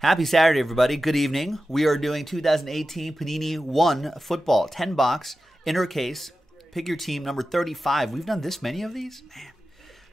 Happy Saturday, everybody. Good evening. We are doing 2018 Panini 1 football, 10 box, inner case. Pick your team, number 35. We've done this many of these? Man.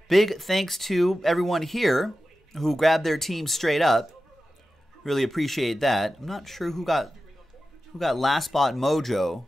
Big thanks to everyone here who grabbed their team straight up. Really appreciate that. I'm not sure who got who got last spot mojo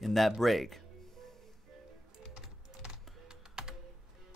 in that break.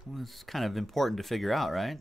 Well, it's kind of important to figure out, right?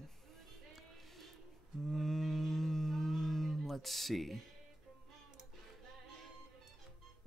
Mm, let's see.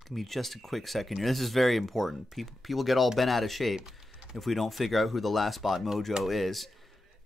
Give me just a quick second here. This is very important. People people get all bent out of shape if we don't figure out who the last spot mojo is.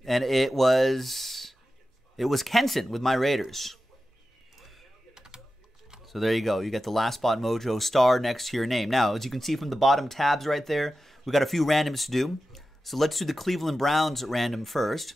And it was it was Kenson with my Raiders. So there you go. You get the last spot mojo star next to your name. Now, as you can see from the bottom tabs right there, we got a few randoms to do. So let's do the Cleveland Browns random first.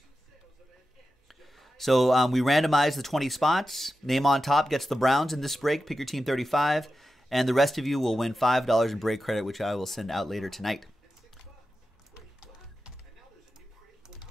So um, we randomize the 20 spots. Name on top gets the Browns in this break. Pick your team 35. And the rest of you will win $5 in break credit, which I will send out later tonight.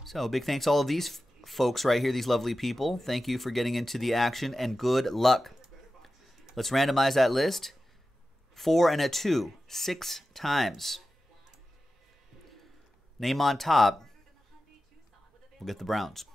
So big thanks all of these folks right here, these lovely people. Thank you for getting into the action and good luck. Let's randomize that list. Four and a two, six times. Name on top. We'll get the Browns.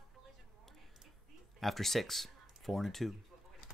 After six, four and a two.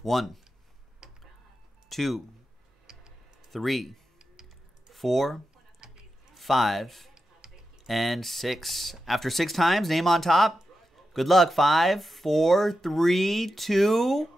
One, two, three, four, five, and six. After six times, name on top. Good luck. Five, four, three, two.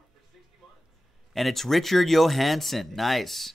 And it's Richard Johansson. Nice.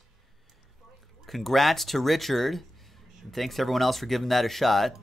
Congrats to Richard. And thanks everyone else for giving that a shot.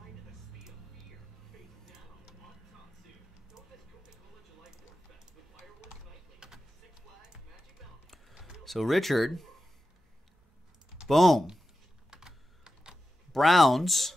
So Richard, boom. Browns.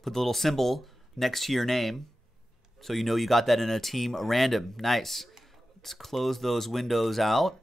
Put the little symbol next to your name so you know you got that in a team random. Nice. Let's close those windows out.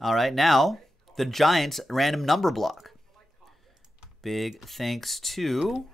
All right, now the Giants random number block. Big thanks to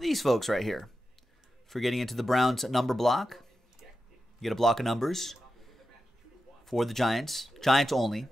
these folks right here for getting into the Browns number block. You get a block of numbers for the Giants. Giants only.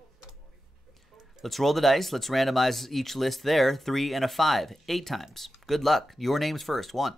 Let's roll the dice. Let's randomize each list there. Three and a five. Eight times. Good luck. Your name's first. One,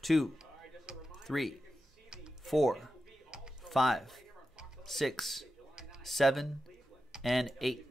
two, three, four, five, six, seven, and eight.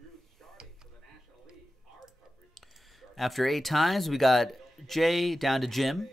After eight times, we got Jay down to Jim.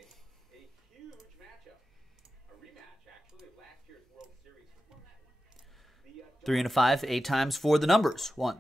Three and a five, eight times for the numbers. One,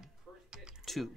two,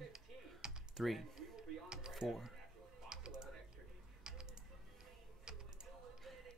three, four.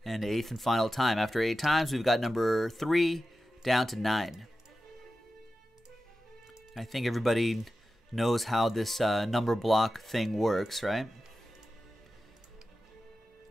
And eighth and final time. After eight times, we've got number three down to nine. I think everybody knows how this uh, number block thing works, right?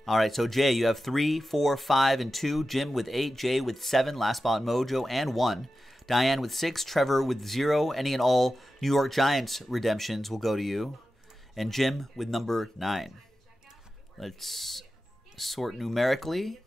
All right, so Jay, you have three, four, five, and two. Jim with eight. Jay with seven. Last spot Mojo and one. Diane with six, Trevor with zero. Any and all New York Giants redemptions will go to you. And Jim with number nine. Let's sort numerically.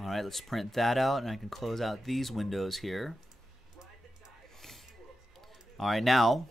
All right, let's print that out, and I can close out these windows here. All right, now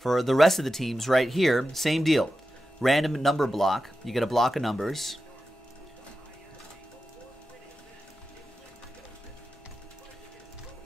for the rest of the teams right here, same deal. Random number block. You get a block of numbers.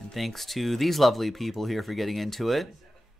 And thanks to these lovely people here for getting into it.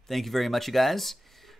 Thank you very much, you guys.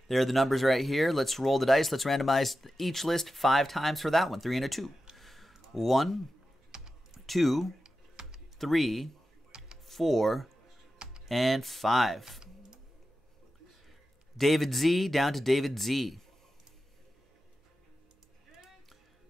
There are the numbers right here. Let's roll the dice. Let's randomize each list five times for that one. Three and a two. One, two, three, four, and five. David Z down to David Z.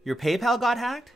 Your PayPal got hacked?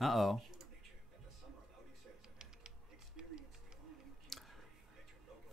Uh-oh.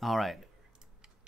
All right.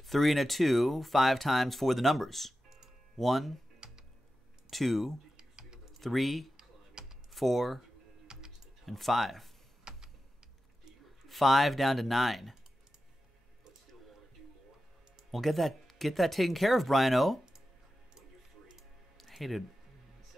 Three and a two, five times for the numbers. One, two, three, four, And five. Five down to nine. Well, get that get that taken care of, Brian O. Hated.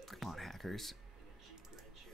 Come on, hackers.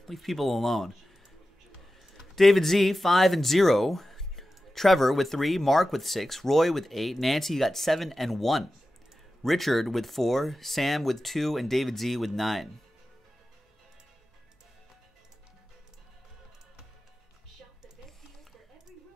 Leave people alone. David Z, five and zero. Trevor with three. Mark with six. Roy with eight. Nancy got seven and one. Richard with four. Sam with two. And David Z with nine.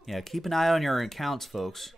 Yeah, keep an eye on your accounts, folks.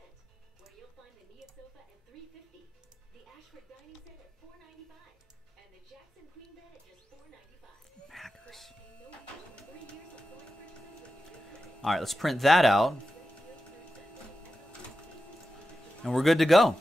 All right, let's print that out. And we're good to go.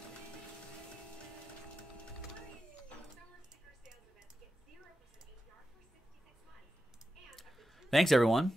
Thanks, everyone.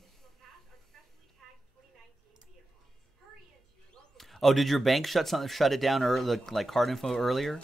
Oh, did your bank shut something shut it down or the, like card info earlier?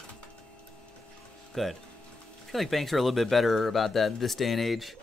Good. I feel like banks are a little bit better about that this day and age.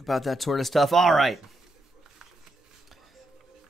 About that sort of stuff. All right.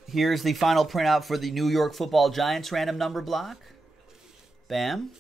Here's the final printout for the New York Football Giants random number block. Bam.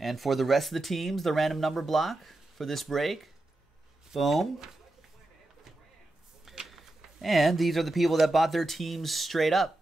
And for the rest of the teams, the random number block for this break. Boom. And these are the people that bought their teams straight up.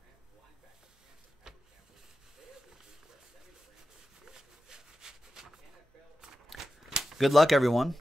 Good luck, everyone.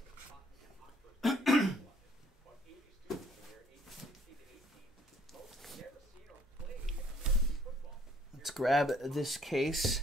Let's grab this case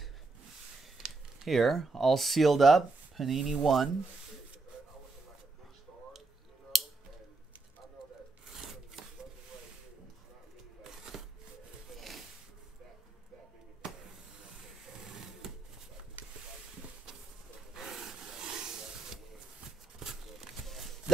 here, all sealed up. Panini 1.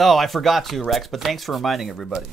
Oh, I forgot to, Rex, but thanks for reminding everybody.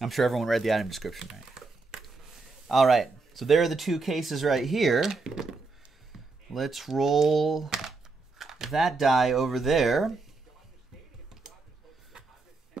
I'm sure everyone read the item description, right? All right, so there are the two cases right here. Let's roll that die over there.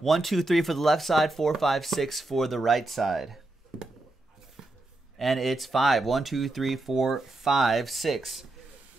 One, two, three for the left side, four, five, six for the right side and it's five. One, two, three, four, five, six.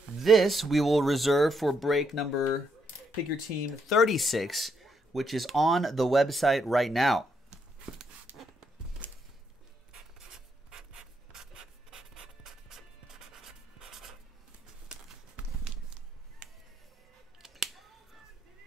This we will reserve for break number, pick your team 36, which is on the website right now.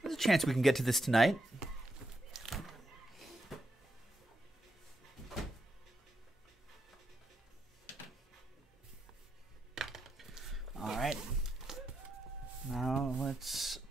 There's a chance we can get to this tonight.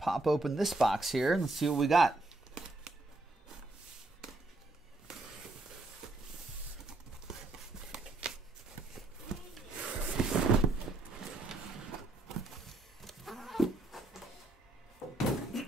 Pop open this box here and see what we got.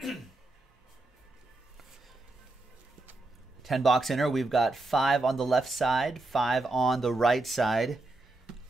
Ten box inner. We've got five on the left side, five on the right side.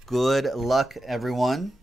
Good luck, everyone.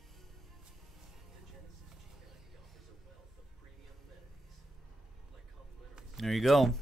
There you go.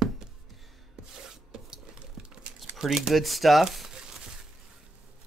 It's pretty good stuff.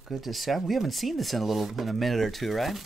Good to see. We haven't seen this in a little in a minute or two, right?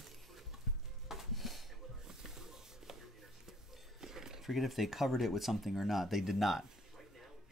Forget if they covered it with something or not. They did not.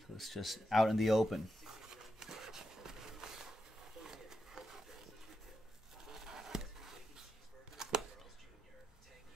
So it's just out in the open.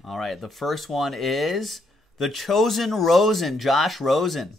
All right, the first one is the chosen Rosen, Josh Rosen.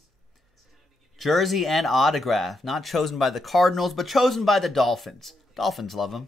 Jersey and autograph. Not chosen by the Cardinals, but chosen by the Dolphins. Dolphins love him.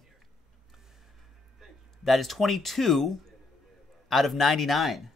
That is 22 out of 99.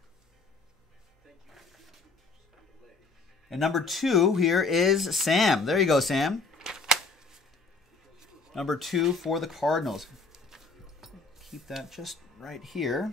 And number two here is Sam. There you go, Sam. Number two for the Cardinals. Keep that just right here.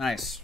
Nice.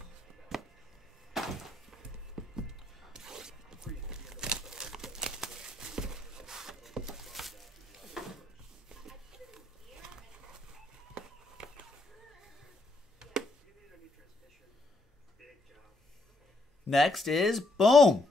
Next is boom.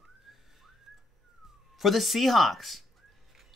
For the Seahawks,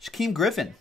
Shaquem Griffin.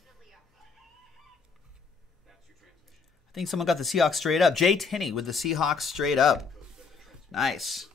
I think someone got the Seahawks straight up. Jay Tinney with the Seahawks straight up. Nice.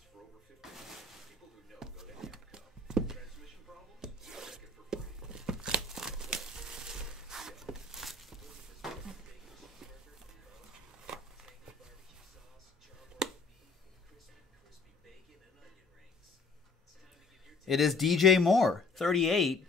It is DJ Moore, 38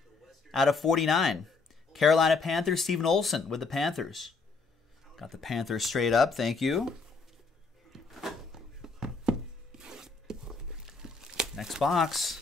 out of 49. Carolina Panthers, Steven Olson with the Panthers. Got the Panthers straight up. Thank you. Next box.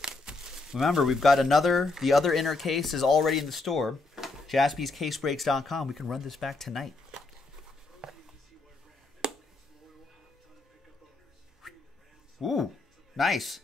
Remember, we've got another, the other inner case is already in the store. JaspysCaseBreaks.com. We can run this back tonight. Ooh, nice.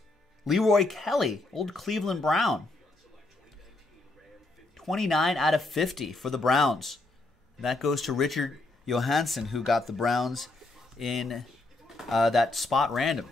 Leroy Kelly, old Cleveland Brown. 29 out of 50 for the Browns. That goes to Richard Johansson, who got the Browns in uh, that spot random.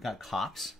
We got cops.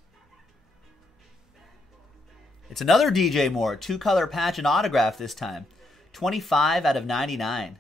It's another DJ Moore, two color patch and autograph this time. 25 out of 99.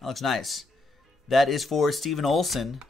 That looks nice. That is for Steven Olson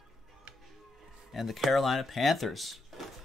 and the Carolina Panthers.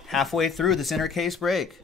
Halfway through this inner case break.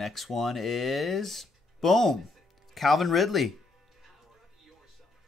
Next one is boom, Calvin Ridley.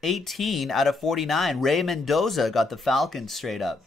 18 out of 49. Ray Mendoza got the Falcons straight up.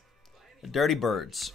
The Dirty Birds.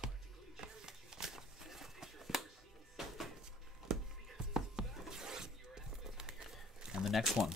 And the next one.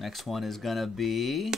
Next one is going to be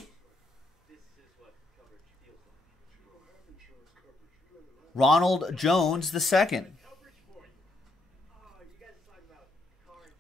Ronald Jones the second.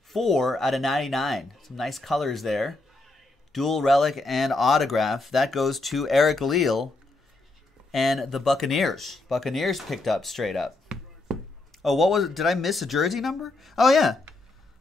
Four out of 99. Some nice colors there. Dual relic and autograph. That goes to Eric Leal and the Buccaneers. Buccaneers picked up straight up. Oh, what was it? Did I miss a jersey number? Oh, yeah.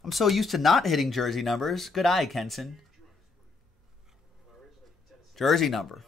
I'm so used to not hitting jersey numbers. Good eye, Kenson. Jersey number.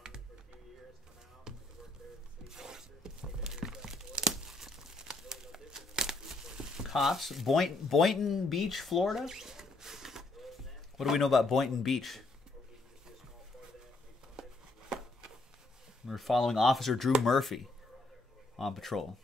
Cops, Boynton, Boynton Beach, Florida. What do we know about Boynton Beach? We're following Officer Drew Murphy on patrol.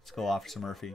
Let's go, Officer Murphy.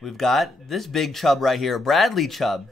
We've got this big chub right here, Bradley Chubb.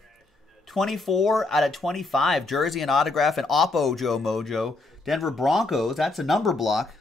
24 out of 25, jersey and autograph and Oppo Joe Mojo. Denver Broncos, that's a number block.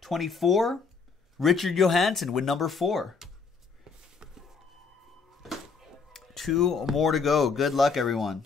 24 Richard Johansson with number four. Two more to go. Good luck, everyone.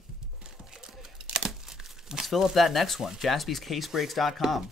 Let's fill up that next one. JaspysCaseBreaks.com.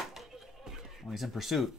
Oh, he's in pursuit.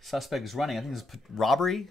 Suspect is running. I think it's robbery.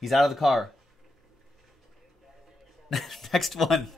He's out of the car. next one.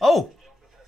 Oh,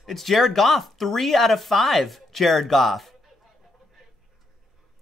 it's Jared Goff. Three out of five, Jared Goff.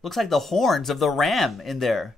Looks like the horns of the ram in there.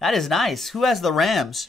That is nice. Who has the Rams?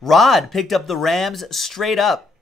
Rod picked up the Rams straight up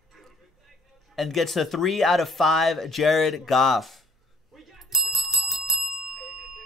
and gets a three out of five, Jared Goff.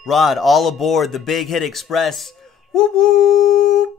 Rod, all aboard the Big Hit Express. Whoop whoop.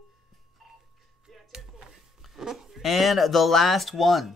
And the last one.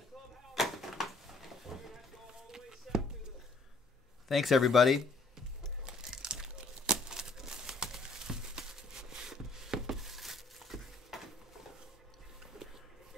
Thanks, everybody.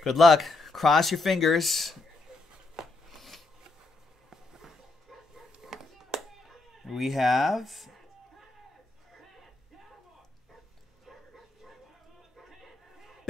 Good luck. Cross your fingers. We have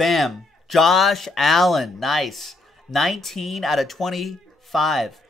Bam. Josh Allen. Nice. 19 out of 25.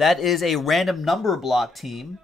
That is a random number block team.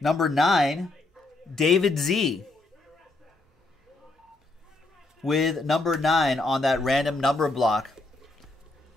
Number 9, David Z. With number 9 on that random number block.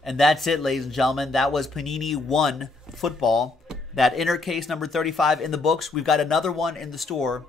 And that's it, ladies and gentlemen. That was Panini 1 football. That inner case number 35 in the books. We've got another one in the store.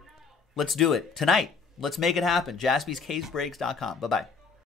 Let's do it tonight. Let's make it happen. JaspysCaseBreaks.com. Bye bye.